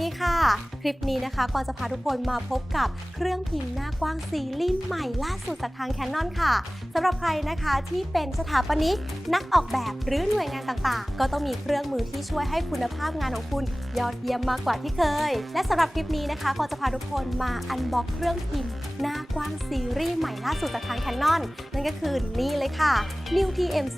ดีค่ะ คลิปนี้นะคะก่อนจะพาทุกคนมาพบกับเครื่องพิมพ์หน้ากว้างซีรีส์ใหม่ล่าสุดจากทาง Canon ค่ะสำหรับใครนะคะที่เป็นสถาปนิกนักออกแบบหรือหน่วยงานต่างๆ ก็ต้องมีเครื่องมือที่ช่วยให้คุณภาพงานของคุณยอดเยี่ยมมากกว่าที่เคย และสำหรับคลิปนี้นะคะก่อนจะพาทุกคนมาอันบ็อกเครื่องพิมพ์หน้ากว้างซีรีส์ใหม่ล่าสุดจากทาง Canon นั่นก็คือนี่เลยค่ะ New TM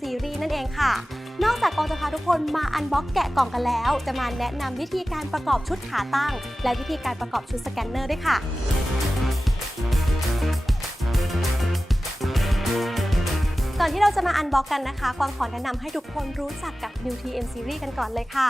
Series นั่นเองค่ะ นอกจากกองจะพาทุกคนมาอันบ็อกแกะกล่องกันแล้ว จะมาแนะนำวิธีการประกอบชุดขาตั้ง และวิธีการประกอบชุดสแกนเนอร์ด้วยค่ะก่อนที่เราจะมาอันบ็อกกันนะคะ กวางขอแนะนำให้ทุกคนรู้จักกับ New TM Series กันก่อนเลยค่ะ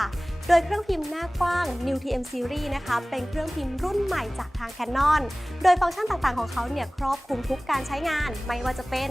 โดยเครื่องพิมพ์หน้ากว้าง New TM Series นะคะเป็นเครื่องพิมพ์รุ่นใหม่จากทาง Canon โดยฟังก์ชันต่างๆของเขาเนี่ยครอบคลุมทุกการใช้งาน ไม่ว่าจะเป็น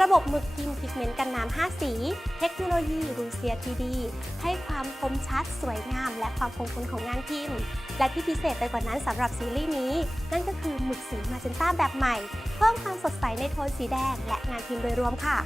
ระบบหมึกพิมพ์พิกเมนต์กันน้ำ5สี เทคโนโลยีรูเซียทีดีให้ความคมชัดสวยงาม และความคงทนของงานพิมพ์ และที่พิเศษไปกว่านั้นสำหรับซีรีส์นี้ นั่นก็คือหมึกสีมาเจนต้าแบบใหม่ เพิ่มความสดใสในโทนสีแดง และงานพิมพ์โดยรวมค่ะ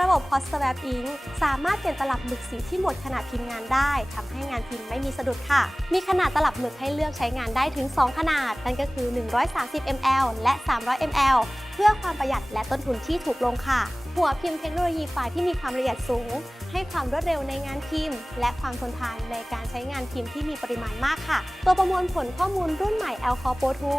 ระบบ Hot Swap Ink สามารถเปลี่ยนตลับหมึกสีที่หมดขนาดพิมพ์งานได้ทำให้งานพิมพ์ไม่มีสะดุดค่ะ มีขนาดตลับหมึกให้เลือกใช้งานได้ถึง 2 ขนาด นั่นก็คือ 130 ml และ 300 ml เพื่อความประหยัดและต้นทุนที่ถูกลงค่ะ หัวพิมพ์เทคโนโลยีไฟล์ที่มีความละเอียดสูง ให้ความรวดเร็วในงานพิมพ์ และความทนทานในการใช้งานพิมพ์ที่มีปริมาณมากค่ะ ตัวประมวลผลข้อมูลรุ่นใหม่ a l c o Pro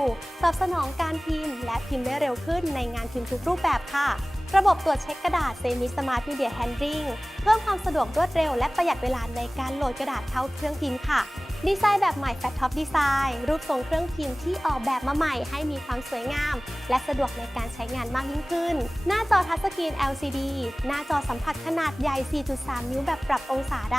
2ตอบสนองการพิมพ์ และพิมพ์ได้เร็วขึ้นในงานพิมพ์ทุกรูปแบบค่ะ ระบบตรวจเช็คกระดาษ Semi Smart Media Handling เพิ่มความสะดวกรวดเร็วและประหยัดเวลาในการโหลดกระดาษเข้าเครื่องพิมพ์ค่ะ ดีไซน์แบบใหม่ Fat Top Design รูปทรงเครื่องพิมพ์ที่ออกแบบมาใหม่ให้มีความสวยงาม และสะดวกในการใช้งานมากยิ่งขึ้น หน้าจอทัชสกรีน LCD หน้าจอสัมผัสขนาดใหญ่ 4.3 นิ้วแบบปรับองศาไ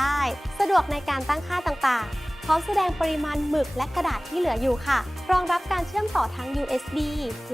ด้ สะดวกในการตั้งค่าต่างๆ พร้อมแสดงปริมาณหมึกและกระดาษที่เหลืออยู่ค่ะ รองรับการเชื่อมต่อทั้ง USB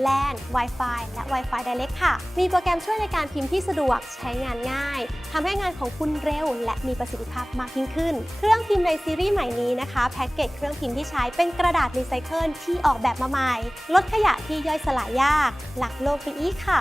LAN Wi-Fi และ Wi-Fi Direct ค่ะ มีโปรแกรมช่วยในการพิมพ์ที่สะดวกใช้งานง่ายทำให้งานของคุณเร็ว และมีประสิทธิภาพมากยิ่งขึ้น เครื่องพิมพ์ในซีรีส์ใหม่นี้นะคะแพ็กเกจเครื่องพิมพ์ที่ใช้เป็นกระดาษรีไซเคิลที่ออกแบบมาใหม่ ลดขยะที่ย่อยสลายยาก หลักโลกไปอีกค่ะ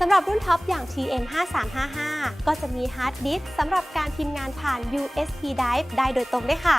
สำหรับรุ่นท็อปอย่าง TM5355 ก็จะมีฮาร์ดดิสก์สำหรับการพิมพ์งานผ่าน USB Drive ได้โดยตรงด้วยค่ะ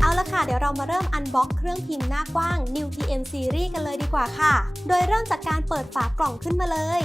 เอาละค่ะ เดี๋ยวเรามาเริ่มอันบ็อกเครื่องพิมพ์หน้ากว้าง New TM Series กันเลยดีกว่าค่ะ โดยเริ่มจากการเปิดฝากล่องขึ้นมาเลย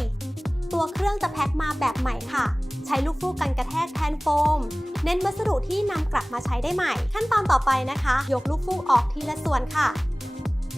ตัวเครื่องจะแพ็คมาแบบใหม่ค่ะใช้ลูกฟูกกันกระแทกแทนโฟม เน้นวัสดุที่นำกลับมาใช้ได้ใหม่ ขั้นตอนต่อไปนะคะ ยกลูกฟูกออกทีละส่วนค่ะ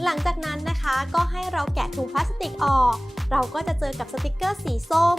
หลังจากนั้นนะคะก็ให้เราแกะถุงพลาสติกออก เราก็จะเจอกับสติกเกอร์สีส้ม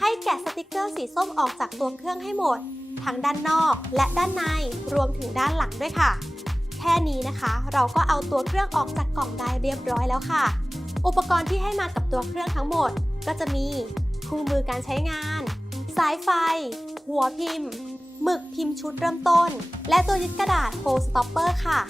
ให้แกะสติกเกอร์สีส้มออกจากตัวเครื่องให้หมด ทั้งด้านนอกและด้านในรวมถึงด้านหลังด้วยค่ะ แค่นี้นะคะ เราก็เอาตัวเครื่องออกจากกล่องได้เรียบร้อยแล้วค่ะ อุปกรณ์ที่ให้มากับตัวเครื่องทั้งหมด ก็จะมีคู่มือการใช้งาน สายไฟ หัวพิมพ์หมึกพิมพ์ชุดเริ่มต้น และตัวยึดกระดาษ Full Stopper ค่ะ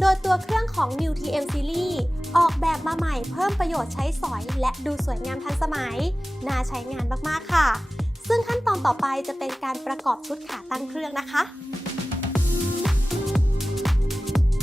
โดยตัวเครื่องของ New TM Series ออกแบบมาใหม่เพิ่มประโยชน์ใช้สอย และดูสวยงามทันสมัย น่าใช้งานมากๆค่ะ ซึ่งขั้นตอนต่อไปจะเป็นการประกอบชุดขาตั้งเครื่องนะคะ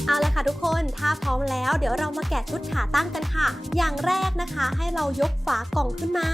เอาละค่ะทุกคน ถ้าพร้อมแล้วเดี๋ยวเรามาแกะชุดขาตั้งกันค่ะ อย่างแรกนะคะให้เรายกฝากล่องขึ้นมา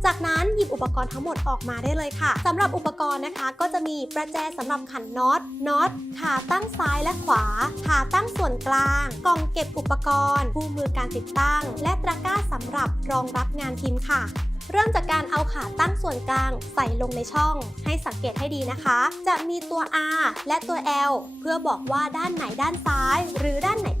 จากนั้นหยิบอุปกรณ์ทั้งหมดออกมาได้เลยค่ะสำหรับอุปกรณ์นะคะ ก็จะมีประแจสำหรับขันน็อต น็อต ขาตั้งซ้ายและขวา ขาตั้งส่วนกลาง กล่องเก็บอุปกรณ์ คู่มือการติดตั้ง และตะกร้าสำหรับรองรับงานพิมพ์ค่ะ เริ่มจากการเอาขาตั้งส่วนกลางใส่ลงในช่อง ให้สังเกตให้ดีนะคะ จะมีตัว R และตัว L เพื่อบอกว่าด้านไหนด้านซ้าย หรือด้านไหนเ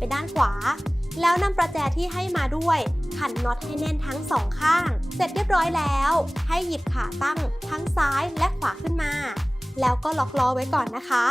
ป็นด้านขวา แล้วนำประแจที่ให้มาด้วย ขันน็อตให้แน่นทั้งสองข้าง เสร็จเรียบร้อยแล้ว ให้หยิบขาตั้งทั้งซ้ายและขวาขึ้นมา แล้วก็ล็อกล้อไว้ก่อนนะคะ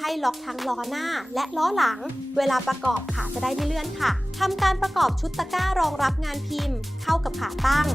ให้ล็อกทั้งล้อหน้าและล้อหลัง เวลาประกอบขาจะได้ไม่เลื่อนค่ะ ทำการประกอบชุดตะกร้ารองรับงานพิมพ์ เข้ากับขาตั้ง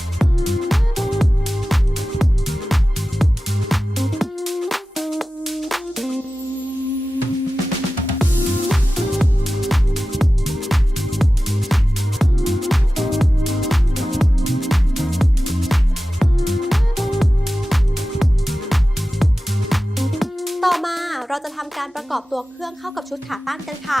การประกอบตัวเครื่องเข้ากับชุดขาตั้งกันค่ะ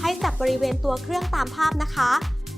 ให้จับบริเวณตัวเครื่องตามภาพนะคะ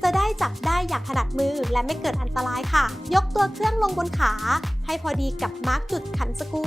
จะได้จับได้อย่างถนัดมือและไม่เกิดอันตรายค่ะ ยกตัวเครื่องลงบนขา ให้พอดีกับมาร์กจุดขันสกู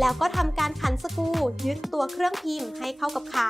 แล้วก็ทำการขันสกูยึดตัวเครื่องพิมพ์ให้เข้ากับขา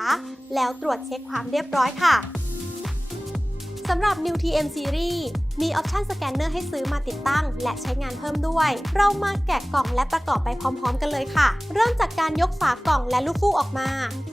แล้วตรวจเช็คความเรียบร้อยค่ะ สำหรับ New TM Series มีออปชันสแกนเนอร์ให้ซื้อมาติดตั้ง และใช้งานเพิ่มด้วย เรามาแกะกล่องและประกอบไปพร้อมๆ กันเลยค่ะ เริ่มจากการยกฝากล่องและลูกฟูกออกมา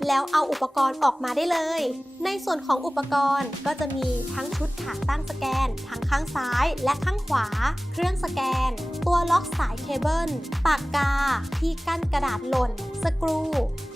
แล้วเอาอุปกรณ์ออกมาได้เลย ในส่วนของอุปกรณ์ก็จะมีทั้งชุดขาตั้งสแกน ทั้งข้างซ้ายและข้างขวา เครื่องสแกน ตัวล็อกสายเคเบิล ปากกา ที่กั้นกระดาษหล่น สกรู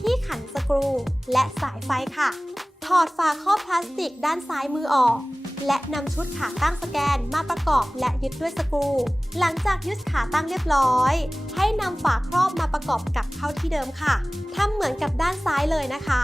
ที่ขันสกรู และสายไฟค่ะ ถอดฝาครอบพลาสติกด้านซ้ายมือออก และนำชุดขาตั้งสแกนมาประกอบและยึดด้วยสกรู หลังจากยึดขาตั้งเรียบร้อย ให้นำฝาครอบมาประกอบกลับเข้าที่เดิมค่ะทำเหมือนกับด้านซ้ายเลยนะคะ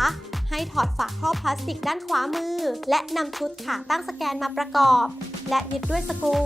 ให้ถอดฝาครอบพลาสติกด้านขวามือ และนำชุดขาตั้งสแกนมาประกอบ และยึดด้วยสกรู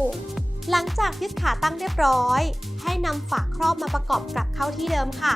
หลังจากยึดขาตั้งเรียบร้อย ให้นำฝาครอบมาประกอบกลับเข้าที่เดิมค่ะ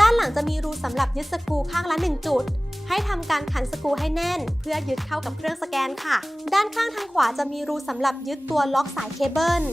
ด้านหลังจะมีรูสำหรับยึดสกรูข้างละ 1 จุด ให้ทำการขันสกรูให้แน่น เพื่อยึดเข้ากับเครื่องสแกนค่ะ ด้านข้างทางขวาจะมีรูสำหรับยึดตัวล็อกสายเคเบิล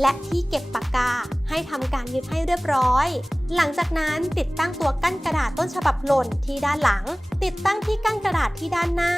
และที่เก็บปากกา ให้ทำการยึดให้เรียบร้อย หลังจากนั้นติดตั้งตัวกั้นกระดาษต้นฉบับหล่นที่ด้านหลัง ติดตั้งที่กั้นกระดาษที่ด้านหน้า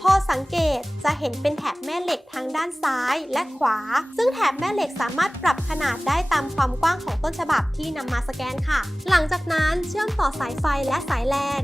พอสังเกตจะเห็นเป็นแถบแม่เหล็กทางด้านซ้ายและขวา ซึ่งแถบแม่เหล็กสามารถปรับขนาดได้ตามความกว้างของต้นฉบับที่นำมาสแกนค่ะ หลังจากนั้นเชื่อมต่อสายไฟและสายแลน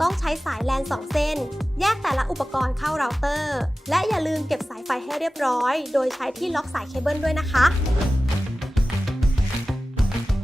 ต้องใช้สายแลน 2 เส้น แยกแต่ละอุปกรณ์เข้าเราเตอร์ และอย่าลืมเก็บสายไฟให้เรียบร้อย โดยใช้ที่ล็อกสายเคเบิลด้วยนะคะ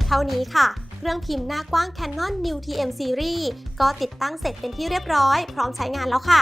เท่านี้ค่ะ เครื่องพิมพ์หน้ากว้าง Canon New TM Series ก็ติดตั้งเสร็จเป็นที่เรียบร้อย พร้อมใช้งานแล้วค่ะ